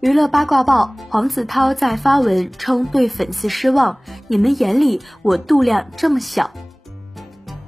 娱乐八卦报：黄子韬在发文称对粉丝失望，你们眼里我度量这么小。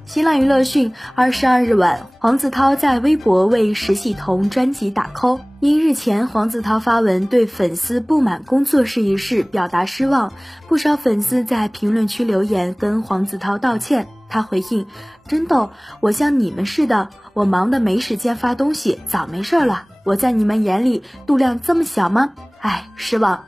新浪娱乐讯，二十二日晚，黄子韬在微博为石系彤专辑打 call，因日前黄子韬发文对粉丝不满工作室一事表达失望，不少粉丝在评论区留言跟黄子韬道歉。他回应：“真的，我像你们似的，我忙的没时间发东西，早没事了。我在你们眼里度量这么小吗？哎，失望。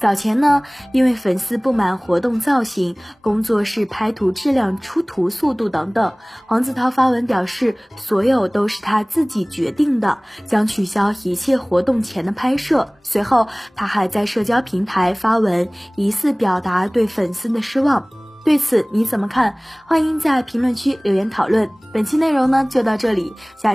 早前呢，因为粉丝不满活动造型、工作室拍图质量、出图速度等等，黄子韬发文表示，所有都是他自己决定的，将取消一切活动前的拍摄。随后，他还在社交平台发文，疑似表达对粉丝的失望。”对此你怎么看？欢迎在评论区留言讨论。本期内容呢就到这里，下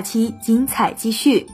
期精彩继续。